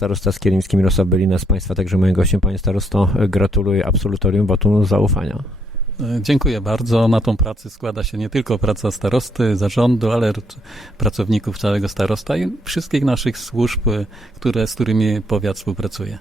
starosta Skierniewski Mirosław Belina z Państwa, także moim gościem, Panie Starosto, gratuluję absolutorium wotum zaufania. E, Dziękuję bardzo. Na tą pracę składa się nie tylko praca starosty, zarządu, ale pracowników całego starostwa i wszystkich naszych służb, e, które, z którymi powiat współpracuje.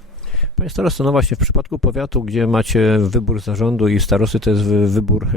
Panie starosto, no właśnie w przypadku powiatu, gdzie macie wybór zarządu i starosty, to jest wy- wybór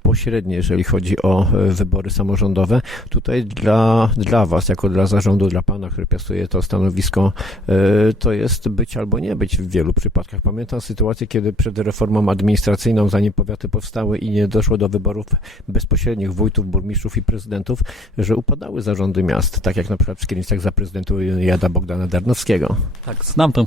e, pośredni, jeżeli chodzi o e, wybory samorządowe. Tutaj dla, dla Was, jako dla zarządu, dla Pana, który piastuje to stanowisko, e, to jest być albo nie być w wielu przypadkach. Pamiętam sytuację, kiedy przed reformą administracyjną, zanim powiaty powstały i nie doszło do wyborów bezpośrednich wójtów, burmistrzów i prezydentów, że upadały zarządy miast, tak jak na przykład w Skierniewicach za prezydentu Jada Bogdana Darnowskiego. Tak, znam tą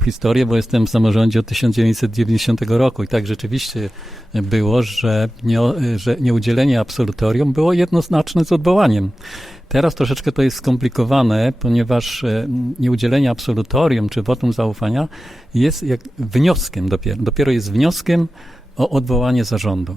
historię, bo jestem w samorządzie od 1990 roku i tak rzeczywiście było, że, nie, że nieudzielenie absolutorium było jednoznaczne z odwołaniem. Teraz troszeczkę to jest skomplikowane, ponieważ e, nieudzielenie absolutorium czy wotum zaufania jest jak wnioskiem dopiero. Dopiero jest wnioskiem o odwołanie zarządu.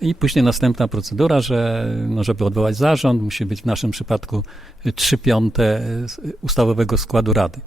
I później następna procedura, że no, żeby odwołać zarząd, musi być w naszym przypadku 3 piąte z- ustawowego składu rady.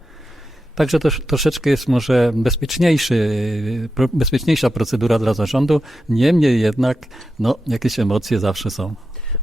Także to troszeczkę jest może bezpieczniejszy, bezpieczniejsza procedura dla zarządu, niemniej jednak no, jakieś emocje zawsze są.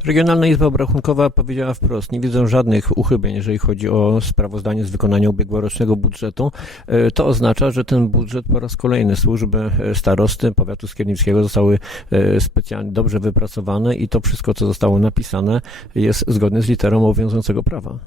Regionalna Izba Obrachunkowa powiedziała wprost, nie widzą żadnych uchybień, jeżeli chodzi o sprawozdanie z wykonania ubiegłorocznego budżetu. E, To oznacza, że ten budżet po raz kolejny służby e, starosty powiatu skierniewskiego zostały e, specjalnie dobrze wypracowane i to wszystko, co zostało napisane, jest zgodne z literą obowiązującego prawa.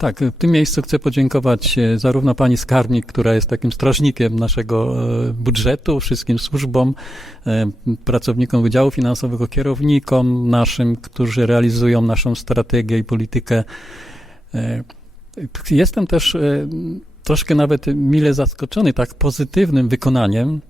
Tak, w tym miejscu chcę podziękować e, zarówno pani skarbnik, która jest takim strażnikiem naszego e, budżetu, wszystkim służbom, e, pracownikom Wydziału Finansowego, kierownikom naszym, którzy realizują naszą strategię i politykę. Jestem też troszkę nawet mile zaskoczony tak pozytywnym wykonaniem,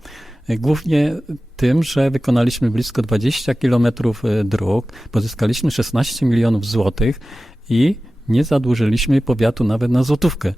głównie tym, że wykonaliśmy blisko 20 kilometrów dróg, pozyskaliśmy 16 milionów złotych i nie zadłużyliśmy powiatu nawet na złotówkę.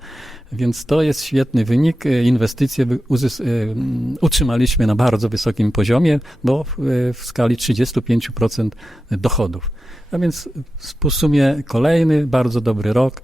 Więc to jest świetny wynik. Inwestycje e, mm, utrzymaliśmy na bardzo wysokim poziomie, bo w, e, skali 35% dochodów. A więc w sumie kolejny bardzo dobry rok.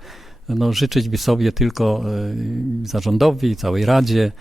No, życzyć by sobie tylko e, zarządowi, całej Radzie,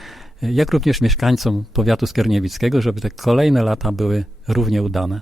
jak również mieszkańcom powiatu skierniewickiego, żeby te kolejne lata były równie udane.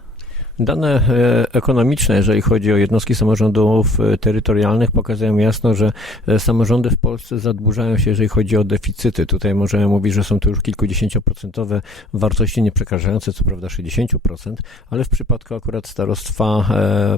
Dane e, ekonomiczne, jeżeli chodzi o jednostki samorządów e, terytorialnych, pokazują jasno, że e, samorządy w Polsce zadłużają się, jeżeli chodzi o deficyty. Tutaj możemy mówić, że są to już kilkudziesięcioprocentowe wartości, nie przekraczające co prawda 60%, ale w przypadku akurat starostwa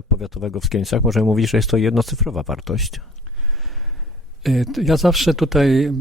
powiatowego w Skienicach możemy mówić, że jest to jednocyfrowa wartość. Ja zawsze tutaj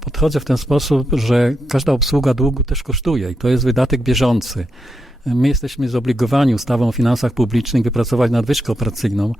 podchodzę w ten sposób, że każda obsługa długu też kosztuje i to jest wydatek bieżący. My jesteśmy zobligowani ustawą o finansach publicznych wypracować nadwyżkę operacyjną.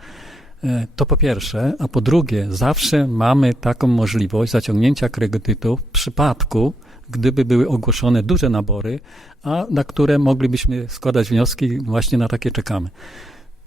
Y, To po pierwsze, a po drugie, zawsze mamy taką możliwość zaciągnięcia kredytu w przypadku, gdyby były ogłoszone duże nabory, a na które moglibyśmy składać wnioski, właśnie na takie czekamy.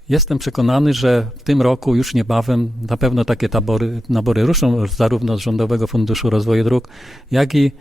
Jestem przekonany, że w tym roku już niebawem na pewno takie tabory, nabory ruszą zarówno z Rządowego Funduszu Rozwoju Dróg, jak i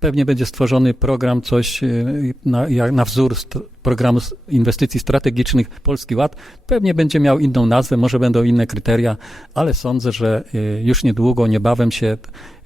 pewnie będzie stworzony program, coś y, na, na wzór programu inwestycji strategicznych Polski Ład. Pewnie będzie miał inną nazwę, może będą inne kryteria, ale sądzę, że y, już niedługo, niebawem się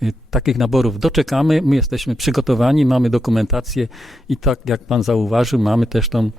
y, takich naborów doczekamy. My jesteśmy przygotowani, mamy dokumentację i tak jak Pan zauważył, mamy też tą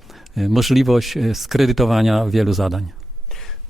możliwość skredytowania wielu zadań.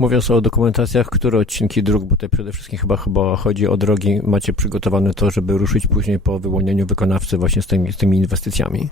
Mówiąc o dokumentacjach, które odcinki dróg, bo tutaj przede wszystkim chyba, chyba chodzi o drogi, macie przygotowane to, żeby ruszyć później po wyłonieniu wykonawcy właśnie z tymi, z tymi inwestycjami?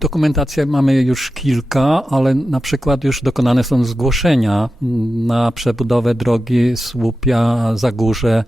Dokumentacji mamy już kilka, ale na przykład już dokonane są zgłoszenia na przebudowę drogi Słupia-Zagórze,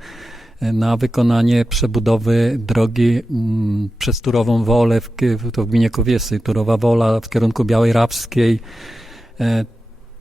y, na wykonanie przebudowy drogi mm, przez Turową Wolę w, to w gminie Kowiesy, Turowa Wola w kierunku Białej Rabskiej.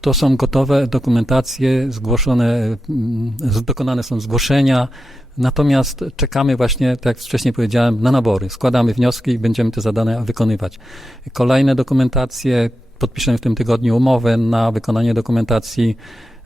To są gotowe dokumentacje, zgłoszone, mm, dokonane są zgłoszenia, natomiast czekamy właśnie, tak jak wcześniej powiedziałem, na nabory. Składamy wnioski i będziemy te zadania wykonywać. Kolejne dokumentacje, podpiszemy w tym tygodniu umowę na wykonanie dokumentacji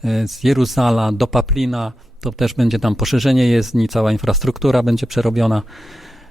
e, z Jeruzala do Paplina, to też będzie tam poszerzenie jezdni, cała infrastruktura będzie przerobiona.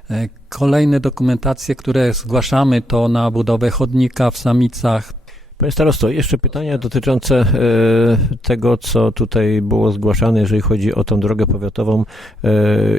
E, Kolejne dokumentacje, które zgłaszamy, to na budowę chodnika w Samicach, Panie starosto, jeszcze pytania dotyczące e, tego, co tutaj było zgłaszane, jeżeli chodzi o tą drogę powiatową e,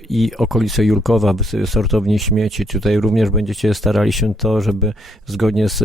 i okolice Julkowa, sortowni śmieci. Czy tutaj również będziecie starali się to, żeby zgodnie z,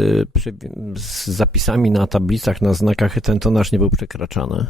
z zapisami na tablicach, na znakach ten tonaż nie był przekraczany?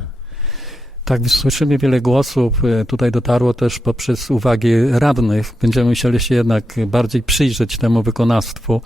Tak, słyszymy wiele głosów. e, Tutaj dotarło też poprzez uwagi radnych. Będziemy musieli się jednak bardziej przyjrzeć temu wykonawstwu.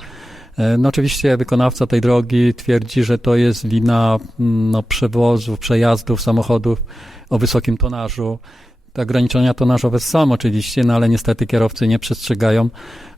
E, No oczywiście wykonawca tej drogi twierdzi, że to jest wina mm, no, przewozów, przejazdów samochodów o wysokim tonażu. Te ograniczenia tonażowe są oczywiście, no ale niestety kierowcy nie przestrzegają.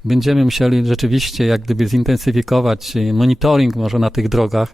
Będziemy musieli rzeczywiście jak gdyby zintensyfikować e, monitoring może na tych drogach,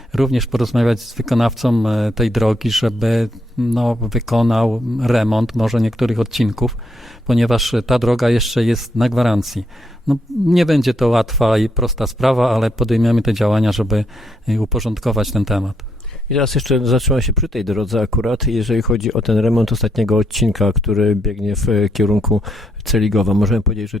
również porozmawiać z wykonawcą e, tej drogi, żeby no, wykonał remont może niektórych odcinków, ponieważ ta droga jeszcze jest na gwarancji. No, nie będzie to łatwa i prosta sprawa, ale podejmiemy te działania, żeby y, uporządkować ten temat. I teraz jeszcze zatrzymam się przy tej drodze akurat, jeżeli chodzi o ten remont ostatniego odcinka, który biegnie w kierunku Celigowa. Możemy powiedzieć, że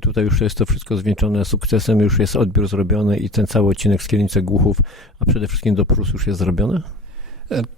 tutaj już jest to wszystko zwieńczone sukcesem, już jest odbiór zrobiony i ten cały odcinek z Kielnice Głuchów, a przede wszystkim do Prus już jest zrobiony?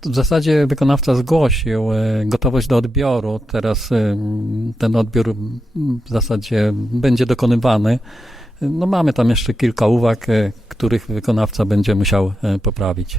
W zasadzie wykonawca zgłosił e, gotowość do odbioru. Teraz e, ten odbiór w zasadzie będzie dokonywany. No mamy tam jeszcze kilka uwag, e, których wykonawca będzie musiał poprawić.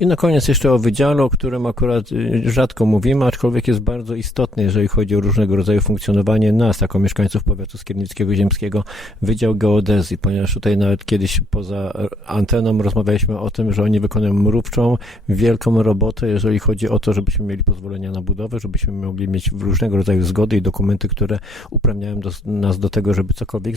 I na koniec jeszcze o wydziale, o którym akurat y, rzadko mówimy, aczkolwiek jest bardzo istotny, jeżeli chodzi o różnego rodzaju funkcjonowanie nas, jako mieszkańców powiatu skiernickiego ziemskiego, Wydział Geodezji, ponieważ tutaj nawet kiedyś poza anteną rozmawialiśmy o tym, że oni wykonują mrówczą, wielką robotę, jeżeli chodzi o to, żebyśmy mieli pozwolenia na budowę, żebyśmy mogli mieć różnego rodzaju zgody i dokumenty, które uprawniają do, nas do tego, żeby cokolwiek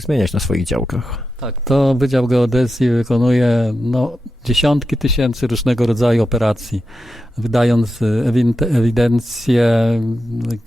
zmieniać na swoich działkach. Tak, to Wydział Geodezji wykonuje no, dziesiątki tysięcy różnego rodzaju operacji, wydając e, ewidencje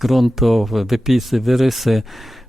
gruntów, wypisy, wyrysy,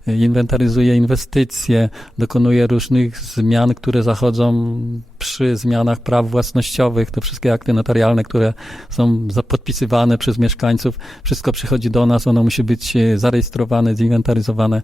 inwentaryzuje inwestycje, dokonuje różnych zmian, które zachodzą przy zmianach praw własnościowych, te wszystkie akty notarialne, które są podpisywane przez mieszkańców, wszystko przychodzi do nas, ono musi być e, zarejestrowane, zinwentaryzowane.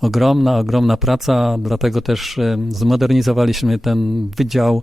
Ogromna, ogromna praca, dlatego też e, zmodernizowaliśmy ten wydział.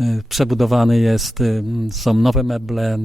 E, Przebudowany jest, są nowe meble,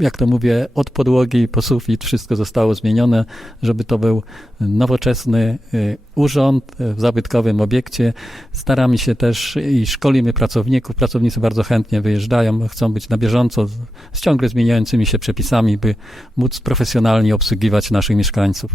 jak to mówię, od podłogi po sufit wszystko zostało zmienione, żeby to był nowoczesny e, urząd w zabytkowym obiekcie. Staramy się też i szkolimy pracowników. Pracownicy bardzo chętnie wyjeżdżają, chcą być na bieżąco z ciągle zmieniającymi się przepisami, by móc profesjonalnie obsługiwać naszych mieszkańców.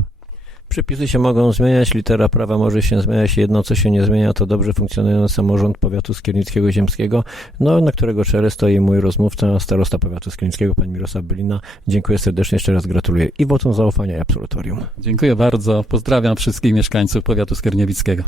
Przepisy się mogą zmieniać, litera prawa może się zmieniać. Jedno, co się nie zmienia, to dobrze funkcjonujący samorząd powiatu skiernickiego ziemskiego, no, na którego czele stoi mój rozmówca, starosta powiatu skiernickiego, pan Mirosław Bylina. Dziękuję serdecznie, jeszcze raz gratuluję i wotum zaufania i absolutorium. Dziękuję bardzo. Pozdrawiam wszystkich mieszkańców powiatu skierniewickiego.